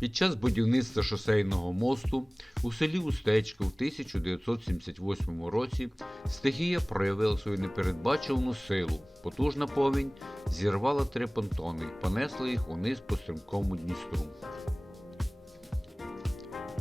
Під час будівництва шосейного мосту у селі Устечко в 1978 році стихія проявила свою непередбачувану силу. Потужна повінь зірвала три понтони і понесла їх униз по стрімкому Дністру.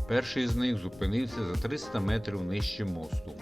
Перший з них зупинився за 300 метрів нижче мосту,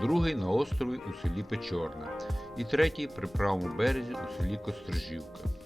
другий на острові у селі Печорна і третій при правому березі у селі Кострижівка.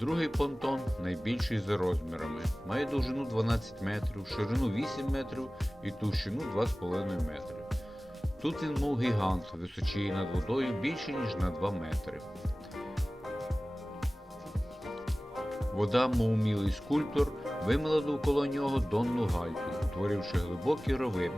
Другий понтон найбільший за розмірами, має довжину 12 метрів, ширину 8 метрів і товщину 2,5 метри. Тут він мов гігант, височіє над водою більше, ніж на 2 метри. Вода, мов мілий скульптор, вимила довкола нього донну гальку, утворивши глибокі рови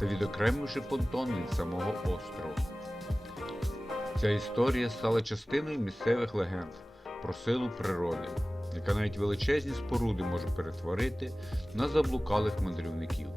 та відокремивши понтон від самого острова. Ця історія стала частиною місцевих легенд про силу природи, яка навіть величезні споруди може перетворити на заблукалих мандрівників.